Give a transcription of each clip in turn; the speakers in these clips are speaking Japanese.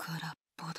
空っぽだ。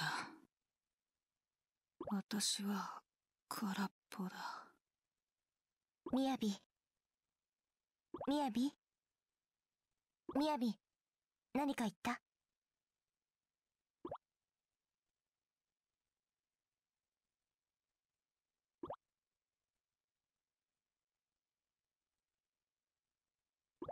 私は空っぽだ。みやび。みやび？みやび何か言った？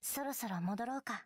そろそろ戻ろうか。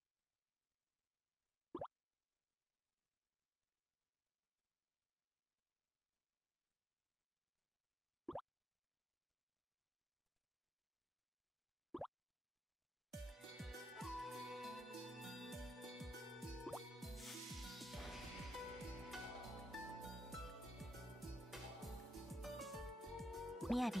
みやび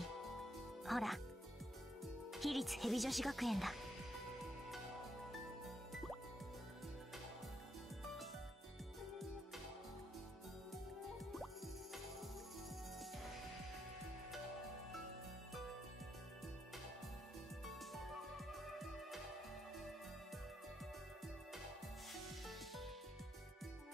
ほら。私立蛇女子学園だ。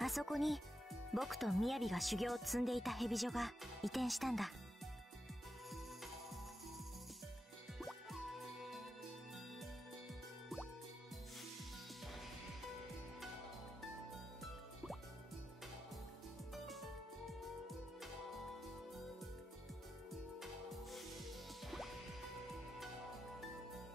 あそこに僕と雅が修行を積んでいた蛇女が。移転したんだ。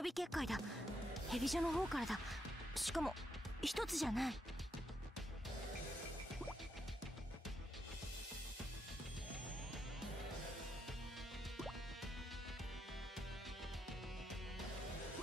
忍び結界だ。蛇女の方からだ。しかも一つじゃない。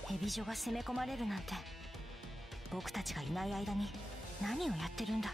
蛇女が攻め込まれるなんて僕たちがいない間に何をやってるんだ。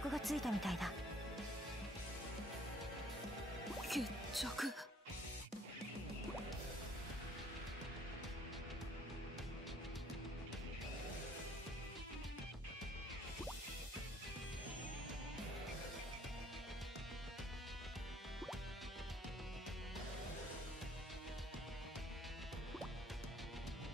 着がついたみたいだ。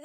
み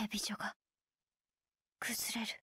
やび蛇女が崩れる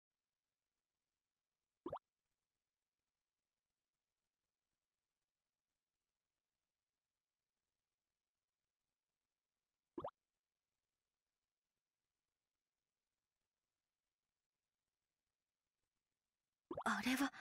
あれは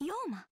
妖魔。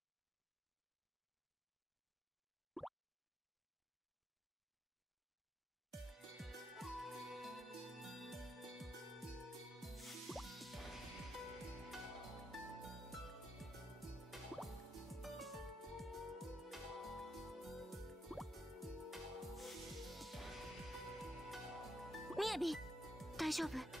大丈夫。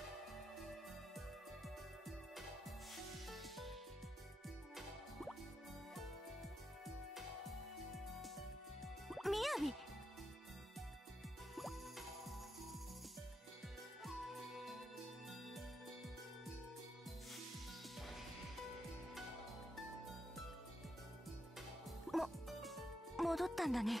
戻ったんだね。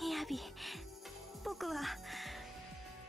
みやび僕は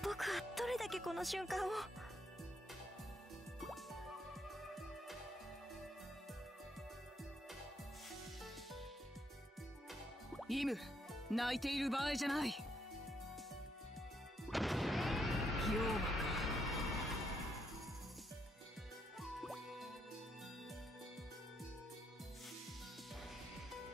僕はどれだけこの瞬間を。イム泣いている場合じゃない。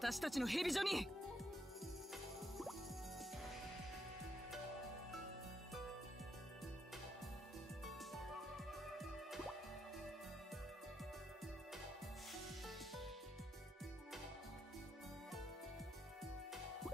私たちのヘビジョに。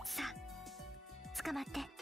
さあ捕まって。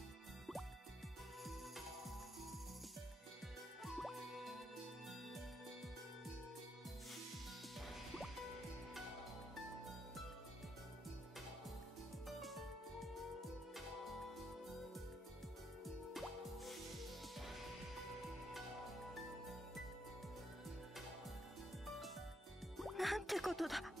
ことだ。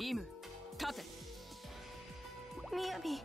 イム立てみやび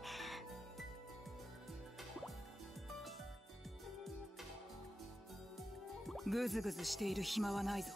グズグズしている暇はないぞ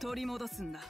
取り戻すんだ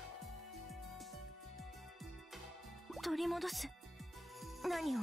取り戻す何を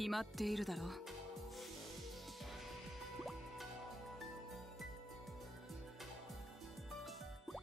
決まっているだろ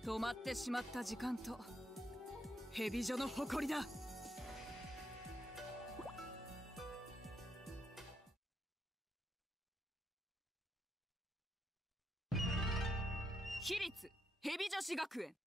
止まってしまった時間とヘビ女の誇りだ。私立ヘビ女子学園。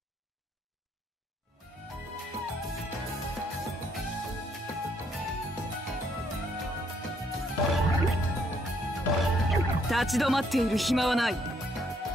立ち止まっている暇はない。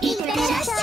いってらっしゃ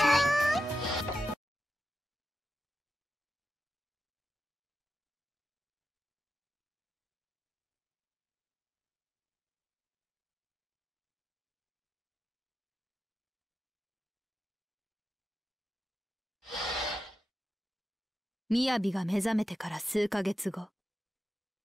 い雅が目覚めてから数ヶ月後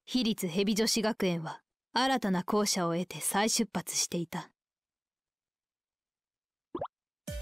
私立蛇女子学園は新たな校舎を得て再出発していた。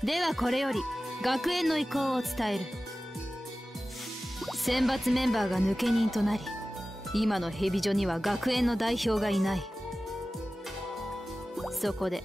ではこれより学園の意向を伝える。選抜メンバーが抜け人となり今の蛇女には学園の代表がいない。そこで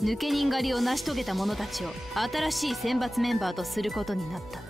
抜け人狩りを成し遂げた者たちを新しい選抜メンバーとすることになった。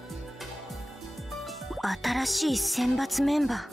新しい選抜メンバ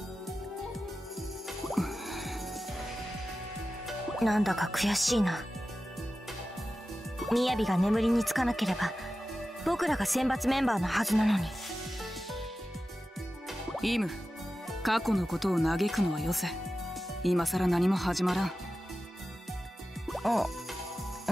ー？なんだか悔しいな。雅が眠りにつかなければ僕らが選抜メンバーのはずなのに。イム過去のことを嘆くのはよせ。今さら何も始まらん。あう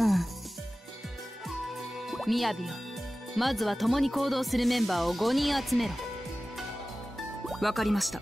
ん。雅よ。まずは共に行動するメンバーを5人集めろ。わかりました。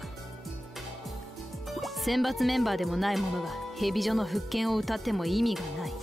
選抜メンバーでもない者が蛇女の復権を歌っても意味がない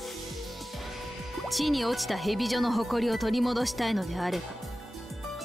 地に落ちた蛇女の誇りを取り戻したいのであれば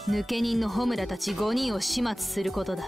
抜け人の穂村たち5人を始末することだ。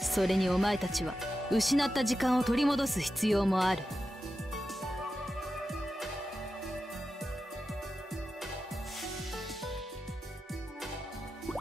それにお前たちは失った時間を取り戻す必要もある。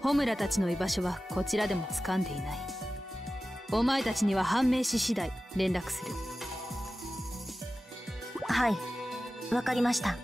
穂村たちの居場所はこちらでも掴んでいない。お前たちには判明し次第連絡する。はい。わかりました。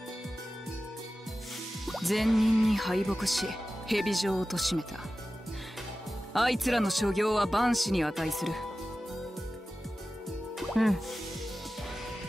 善人に敗北し蛇城を貶めた。あいつらの所業は万死に値する。うん。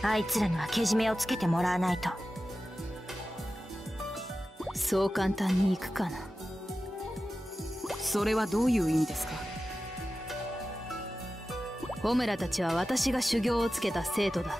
あいつらにはけじめをつけてもらわないと。そう簡単にいくかな。それはどういう意味ですか？ホムラたちは私が修行をつけた生徒だ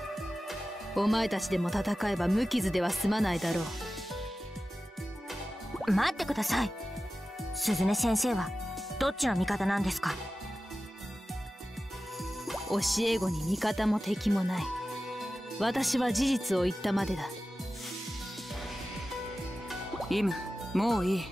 お前たちでも戦えば無傷では済まないだろう。待ってください。鈴音先生はどっちの味方なんですか？教え子に味方も敵もない。私は事実を言ったまでだ。イムもういい。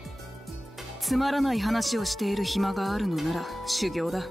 つまらない話をしている暇があるのなら修行だ。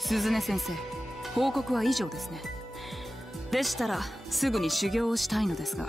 鈴音先生報告は以上ですねでしたらすぐに修行をしたいのですが。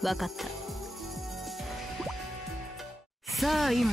分かった。さあイム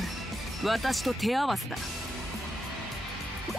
私と手合わせだ。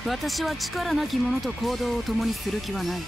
私は力なき者と行動を共にする気はない。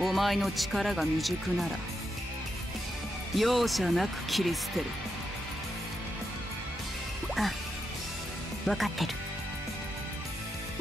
お前の力が未熟なら容赦なく切り捨てる。あ分かってる。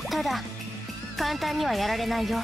ただ簡単にはやられないよ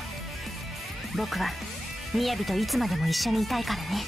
僕は雅といつまでも一緒にいたいからね。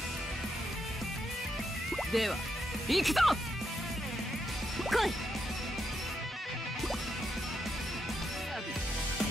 では行くぞ！来い。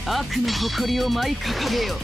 悪の誇りを舞い掲げよ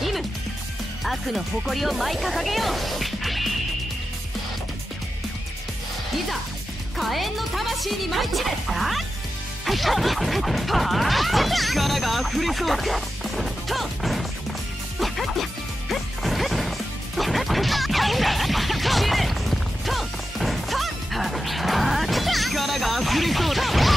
イム悪の誇りを舞い掲げよう。いざ火炎の魂に舞い散れ力が溢れそうだ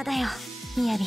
がだよみやび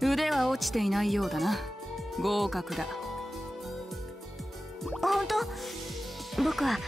腕は落ちていないようだな。合格だ。本当？僕は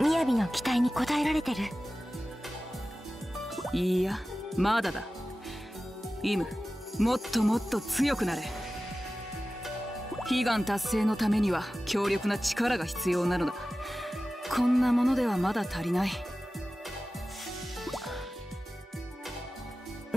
みやびの期待に応えられてる。いいや。まだだ。イムもっともっと強くなれ。悲願達成のためには強力な力が必要なのだ。こんなものではまだ足りない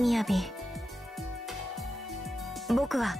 みやび僕は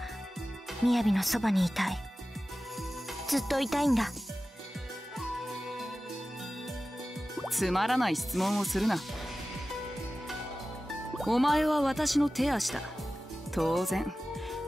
みやびのそばにいたい。ずっといたいんだ。つまらない質問をするな。お前は私の手足だ。当然。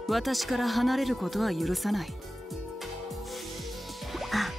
私から離れることは許さない。あ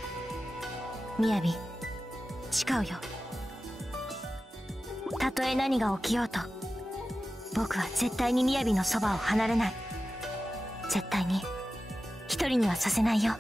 みやび誓うよ。たとえ何が起きようと僕は絶対にみやびのそばを離れない。絶対に。一人にはさせないよ。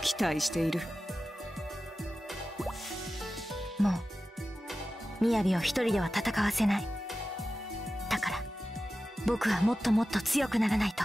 期待している。もう。みやびを一人では戦わせない。だから僕はもっともっと強くならないと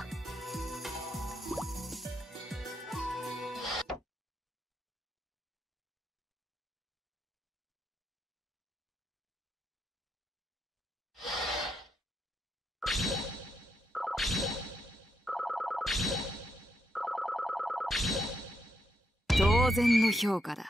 評価だ。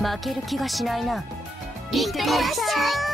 負ける気がしないな。行ってらっしゃい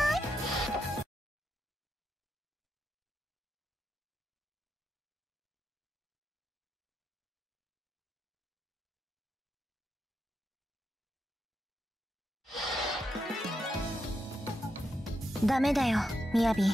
ダメだよみやび。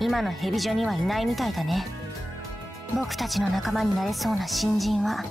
今のヘビ女にはいないみたいだね。僕たちの仲間になれそうな新人は。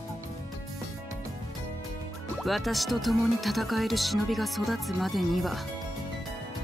私と共に戦える忍びが育つまでには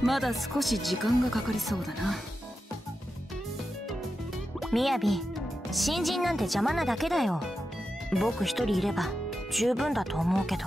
まだ少し時間がかかりそうだな。みやび新人なんて邪魔なだけだよ。僕一人いれば十分だと思うけど。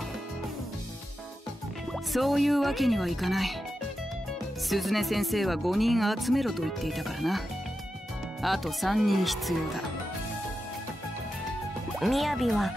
そういうわけにはいかない鈴音先生は5人集めろと言っていたからな。あと3人必要だ。みやびは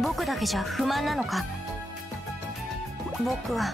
僕だけじゃ不満なのか？僕は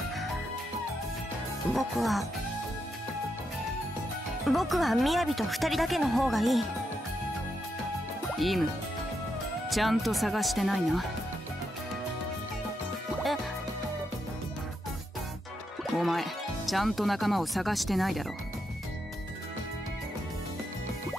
僕は僕はみやびと二人だけの方がいい。イムちゃんと探してないな。え？お前ちゃんと仲間を探してないだろ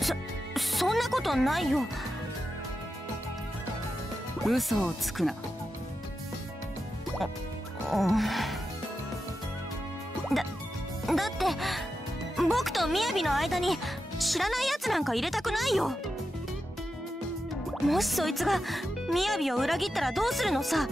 そそんなことないよ。嘘をつくな。だだって僕とみやびの間に知らないやつなんか入れたくないよ。もしそいつがみやびを裏切ったらどうするのさ。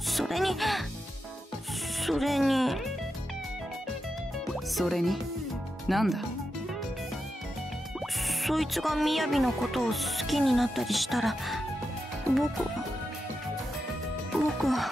それにそれに。それに？なんだ？そいつがみやびのことを好きになったりしたら僕は僕は。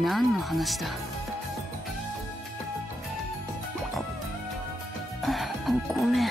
何の話だ？ごめん。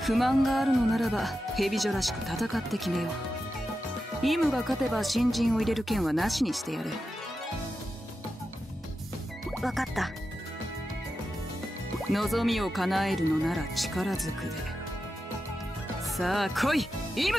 不満があるのならばヘビ女らしく戦って決めようイムが勝てば新人を入れる件はなしにしてやる分かった。望みを叶えるのなら力ずくで。さあ来いイム。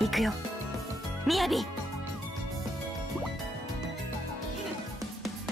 行くよ。みやび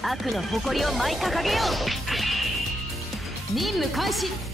悪の誇りを舞い掲げよ任務開始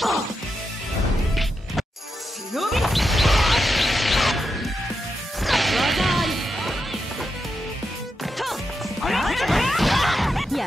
や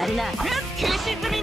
るみ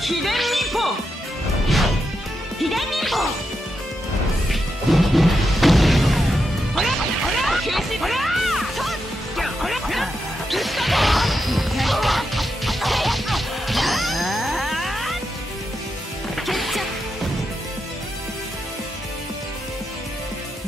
秘伝に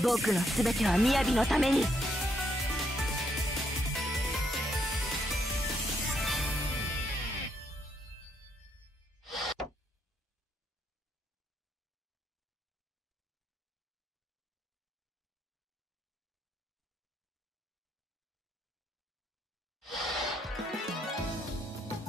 僕の全ては雅のために。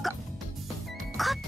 か勝っ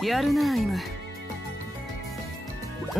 た。やるなイム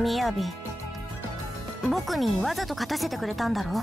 みやび僕にわざと勝たせてくれたんだろ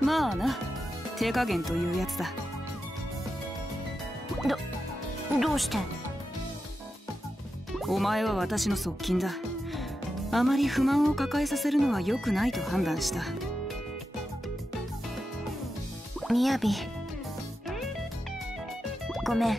まあな。手加減というやつだ。どどうして？お前は私の側近だ。あまり不満を抱えさせるのは良くないと判断した。みやび。ごめん。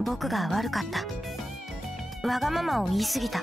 僕が悪かった。わがままを言い過ぎた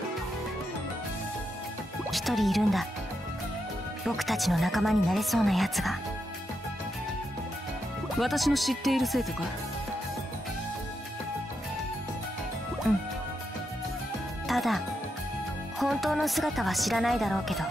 一人いるんだ。僕たちの仲間になれそうなやつが。私の知っている生徒か？うん。ただ本当の姿は知らないだろうけど。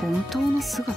本当の姿？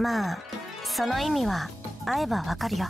まあその意味は会えばわかるよ。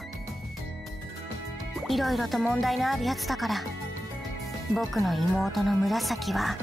いろいろと問題のあるやつだから僕の妹の紫は。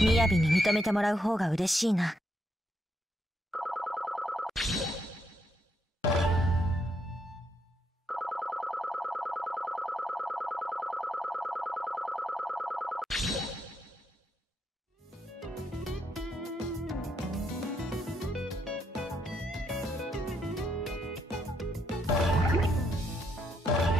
雅に認めてもらう方が嬉しいな。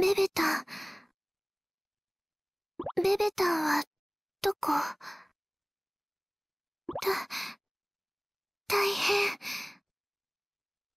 ベベタ。ンベベタンはどこ？た大変。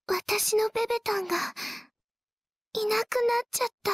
私のベベタンがいなくなっちゃった。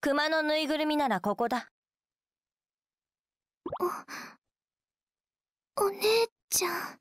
熊のぬいぐるみならここだ。お姉ちゃん。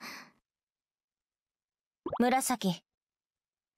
紫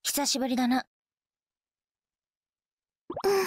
久しぶりだな。うん。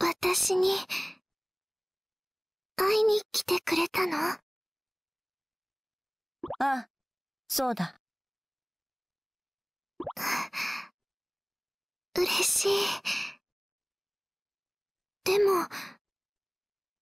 私に会いに来てくれたの？ああそうだ。嬉しい。でも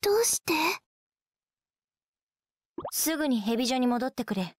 どうして？すぐにヘビ所に戻ってくれ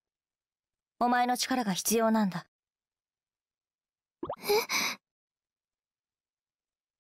お前の力が必要なんだ。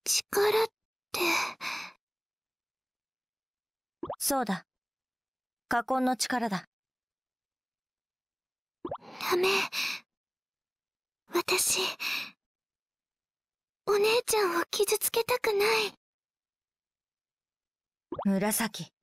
力って？そうだ。禍根の力だ。ダメ。私お姉ちゃんを傷つけたくない。紫。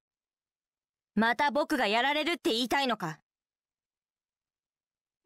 また僕がやられるって言いたいのか？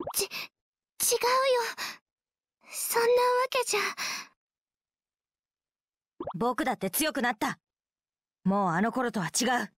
違うよ。そんなわけじゃ。僕だって強くなった。もうあの頃とは違う。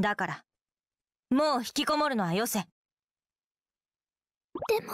だからもう引きこもるのはよせ。でも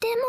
でも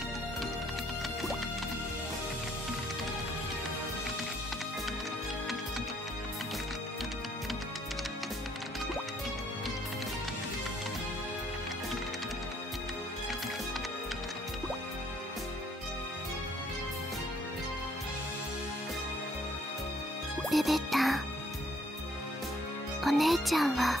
ちゃんは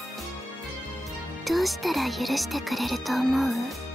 どうしたら許してくれると思う？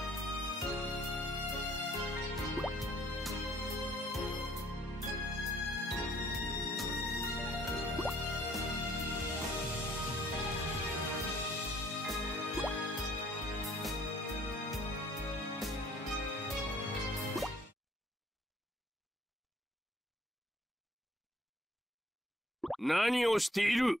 何をしている？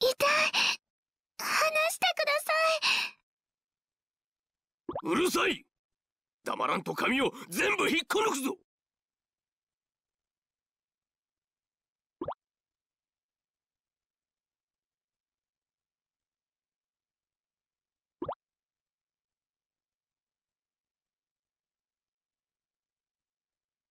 痛い。話してください。うるさい。黙らんと髪を全部引っこ抜くぞ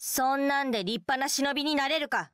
そんなんで立派な忍びになれるか。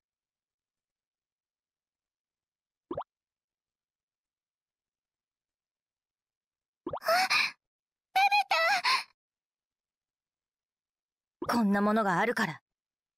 こんなものがあるから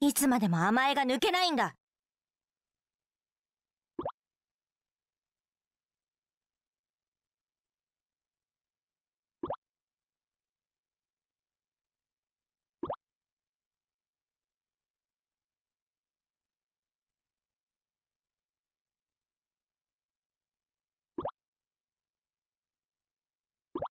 いつまでも甘えが抜けないんだ。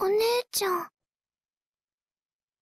お姉ちゃん。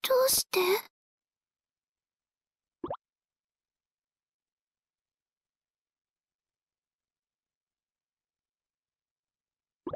どうして？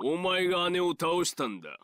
お前が姉を倒したんだ。え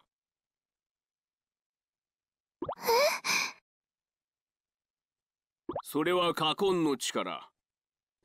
それはカコンの力。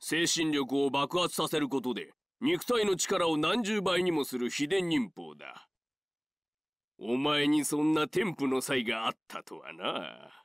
精神力を爆発させることで肉体の力を何十倍にもする秘伝忍法だ。お前にそんな添付の才があったとはな。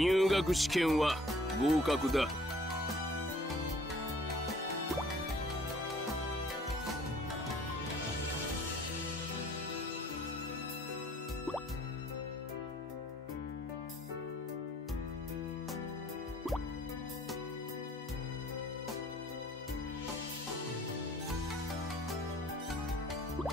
入学試験は合格だ。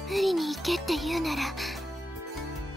無理に行けって言うなら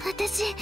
私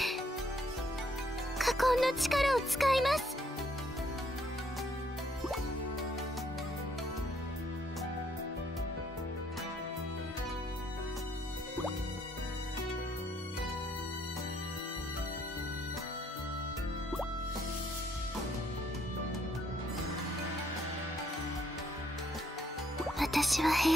過根の力を使います。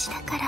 罪滅ぼしだから。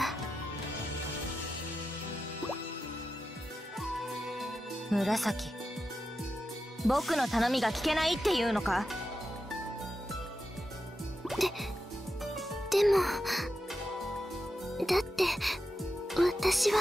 紫。僕の頼みが聞けないっていうのか？でもだって私は。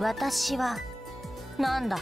私はなんだ？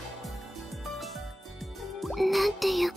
なんていう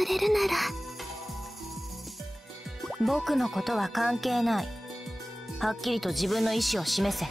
くれるなら。僕のことは関係ない。はっきりと自分の意思を示せ。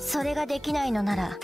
それができないのなら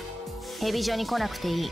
ヘビ所に来なくていい。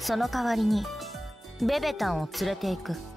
その代わりにベベタンを連れて行く。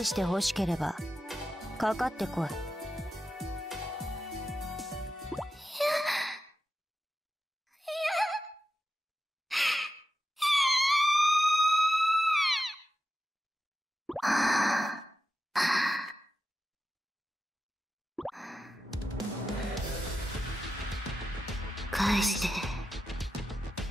返して返して欲しければかかってこい。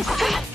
Okay.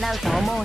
うと思うな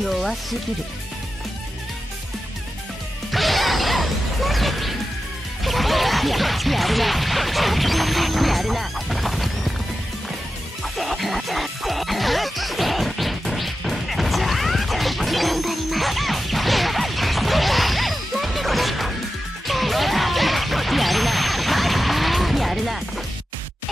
弱すぎる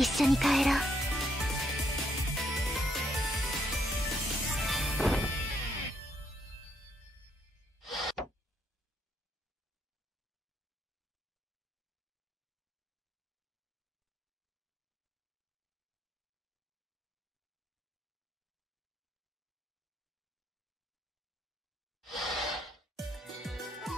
一緒に帰ろう。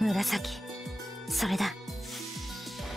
紫それだ。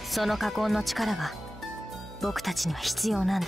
その加工の力は僕たちには必要なんだ。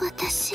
私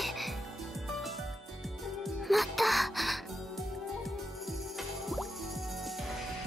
ま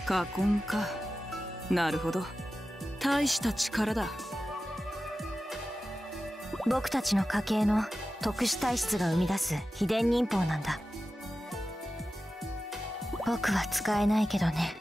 た。か。なるほど。大した力だ。僕たちの家系の特殊体質が生み出す秘伝忍法なんだ僕は使えないけどね。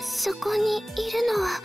そこにいるのは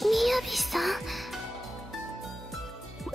みやびさん？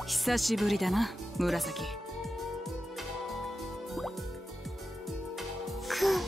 久しぶりだな紫。くん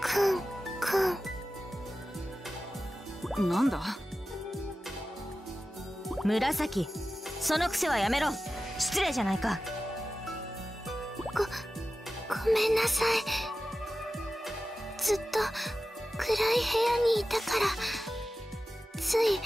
くんくん。なんだ？紫その癖はやめろ失礼じゃないか。ごめんなさい。ずっと暗い部屋にいたからつい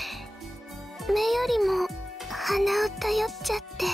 目よりも鼻を頼っちゃって。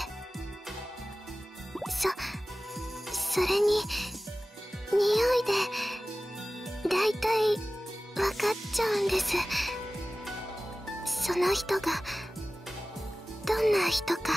そそれに匂いでだいたい分かっちゃうんです。その人がどんな人か。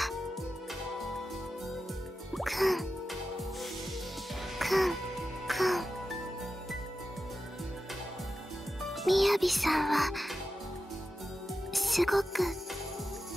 ごく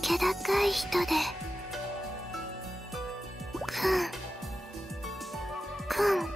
気高い人でくんくん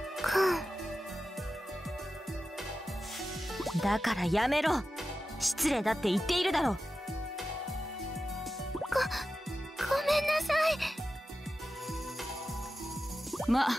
くんだからやめろ。失礼だって言っているだろ。うごめんなさい。まあ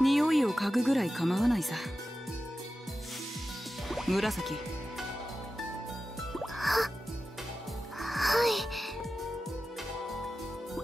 匂いを嗅ぐぐらい構わないさ。紫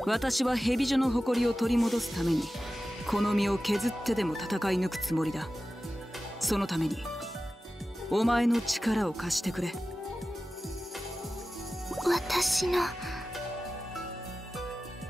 私は蛇女の誇りを取り戻すためにこの身を削ってでも戦い抜くつもりだ。そのためにお前の力を貸してくれ。私の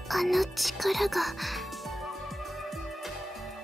あの力が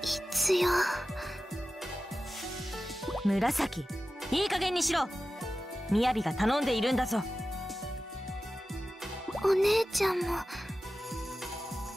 必要。紫いい加減にしろ。雅が頼んでいるんだぞ。お姉ちゃんも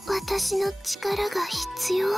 私の力が必要？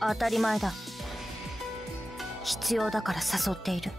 当たり前だ。必要だから誘っている。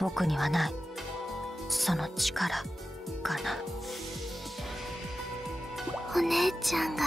僕にはない。その力かな。お姉ちゃんが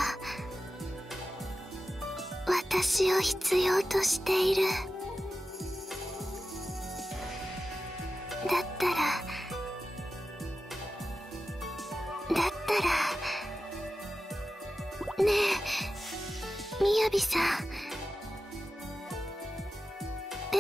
私を必要としている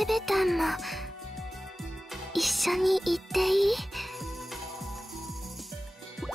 ベベタンも一緒に行っていい？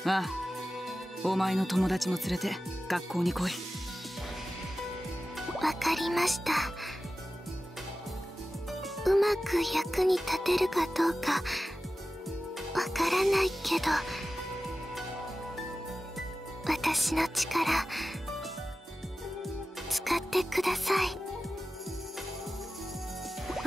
ああ。お前の友達も連れて学校に来い。わかりました。うまく役に立てるかどうかわからないけど私の力使ってください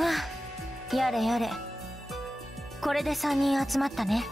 あやれやれ。これで3人集まったね。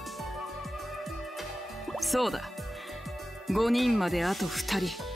そうだ。5人まであと2人。